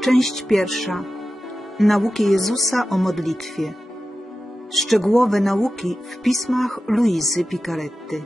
Część pierwsza. Nauki Jezusa o modlitwie. Szczegółowe nauki w pismach Luizy Picaretty.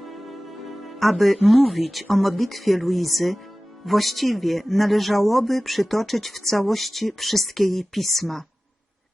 Aby mówić o modlitwie Luizy, właściwie należałoby przytoczyć w całości wszystkie jej pisma.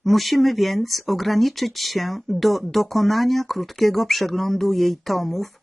Musimy więc ograniczyć się do dokonania krótkiego przeglądu jej tomów,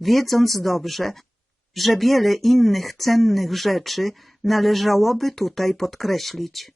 wiedząc dobrze, że wiele innych cennych rzeczy należałoby tutaj podkreślić.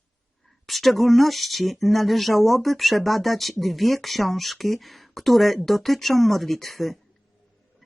W szczególności należałoby przebadać dwie książki, które dotyczą modlitwy.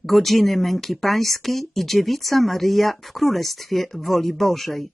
Godziny Męki Pańskiej i Dziewica Maryja w Królestwie Woli Bożej.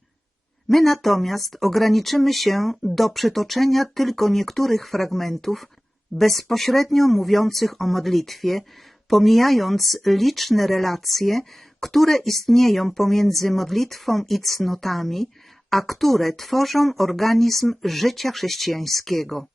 My natomiast ograniczymy się do przytoczenia tylko niektórych fragmentów bezpośrednio mówiących o modlitwie, pomijając liczne relacje, które istnieją pomiędzy modlitwą i cnotami, a które tworzą organizm życia chrześcijańskiego.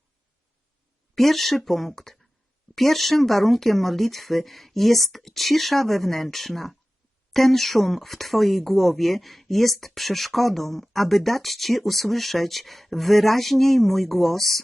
Pierwszy punkt. Pierwszym warunkiem modlitwy jest cisza wewnętrzna. Ten szum w Twojej głowie jest przeszkodą, aby dać Ci usłyszeć wyraźniej mój głos,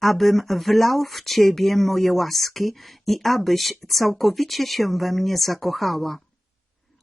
abym wlał w Ciebie moje łaski i abyś całkowicie się we mnie zakochała.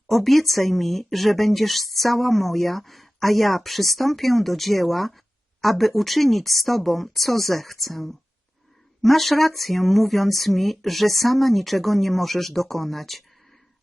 Obiecaj mi, że będziesz cała moja, a ja przystąpię do dzieła, aby uczynić z Tobą, co zechcę. Masz rację, mówiąc mi, że sama niczego nie możesz dokonać,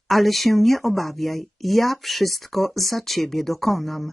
ale się nie obawiaj, ja wszystko za Ciebie dokonam.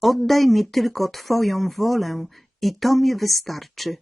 Oddaj mi tylko Twoją wolę i to mi wystarczy.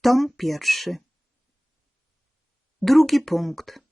Tom pierwszy. Drugi punkt.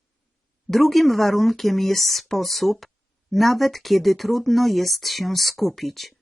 Drugim warunkiem jest sposób, nawet kiedy trudno jest się skupić.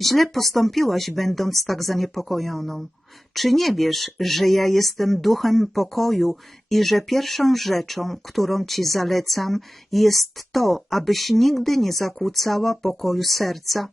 Źle postąpiłaś, będąc tak zaniepokojoną. Czy nie wiesz, że ja jestem duchem pokoju i że pierwszą rzeczą, którą ci zalecam, jest to, abyś nigdy nie zakłócała pokoju serca?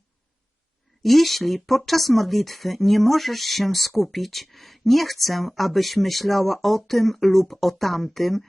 Jeśli podczas modlitwy nie możesz się skupić, nie chcę, abyś myślała o tym lub o tamtym,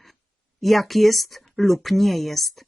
jak jest lub nie jest.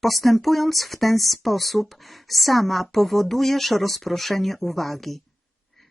Postępując w ten sposób, sama powodujesz rozproszenie uwagi.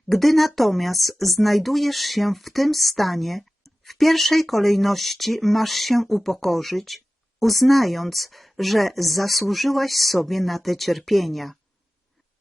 Gdy natomiast znajdujesz się w tym stanie, w pierwszej kolejności masz się upokorzyć, uznając, że zasłużyłaś sobie na te cierpienia.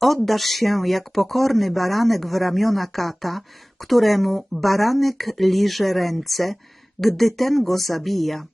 Oddasz się jak pokorny baranek w ramiona kata, któremu baranek liże ręce, gdy ten go zabija.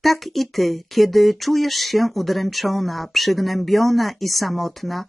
Tak i ty, kiedy czujesz się udręczona, przygnębiona i samotna,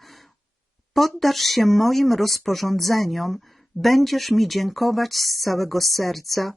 poddasz się moim rozporządzeniom, będziesz mi dziękować z całego serca,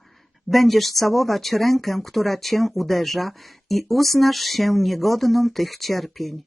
będziesz całować rękę, która cię uderza i uznasz się niegodną tych cierpień.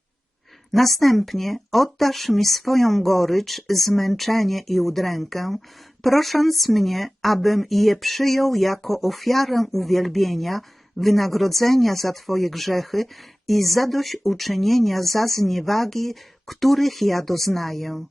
Następnie oddasz mi swoją gorycz, zmęczenie i udrękę, prosząc mnie, abym je przyjął jako ofiarę uwielbienia, wynagrodzenia za Twoje grzechy i zadośćuczynienia za zniewagi, których ja doznaję.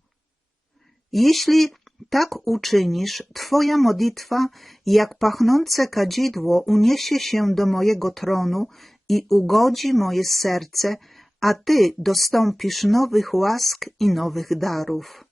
Jeśli tak uczynisz, Twoja modlitwa, jak pachnące kadzidło, uniesie się do mojego tronu i ugodzi moje serce, a Ty dostąpisz nowych łask i nowych darów.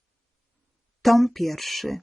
Tom pierwszy.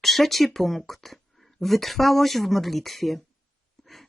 Trzeci punkt. Wytrwałość w modlitwie.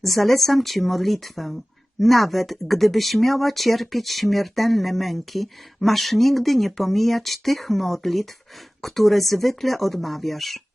Zalecam Ci modlitwę. Nawet gdybyś miała cierpieć śmiertelne męki, masz nigdy nie pomijać tych modlitw, które zwykle odmawiasz.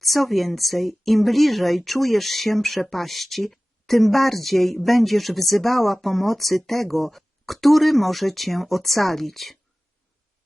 Co więcej, im bliżej czujesz się przepaści, tym bardziej będziesz wzywała pomocy tego, który może cię ocalić.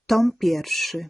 Tom pierwszy.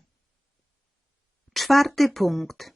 Czwarty punkt.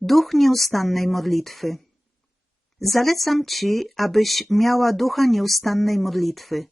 Duch nieustannej modlitwy. Zalecam ci, abyś miała ducha nieustannej modlitwy.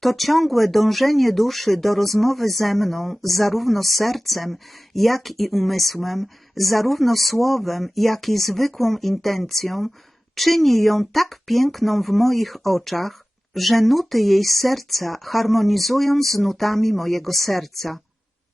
To ciągłe dążenie duszy do rozmowy ze mną, zarówno sercem, jak i umysłem, zarówno słowem, jak i zwykłą intencją, czyni ją tak piękną w moich oczach, że nuty jej serca harmonizują z nutami mojego serca.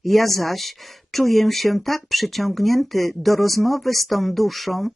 Ja zaś czuję się tak przyciągnięty do rozmowy z tą duszą,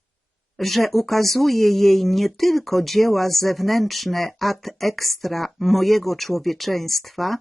że ukazuje jej nie tylko dzieła zewnętrzne ad extra mojego człowieczeństwa,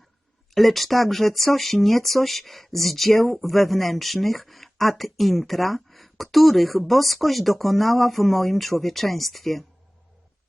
lecz także coś niecoś z dzieł wewnętrznych ad intra, których boskość dokonała w moim człowieczeństwie.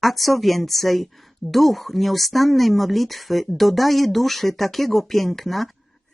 A co więcej, duch nieustannej modlitwy dodaje duszy takiego piękna,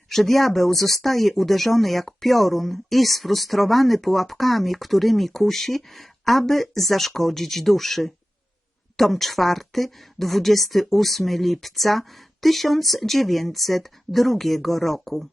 że diabeł zostaje uderzony jak piorun i sfrustrowany pułapkami, którymi kusi, aby zaszkodzić duszy. Tom czwarty, 28 lipca 1902 roku.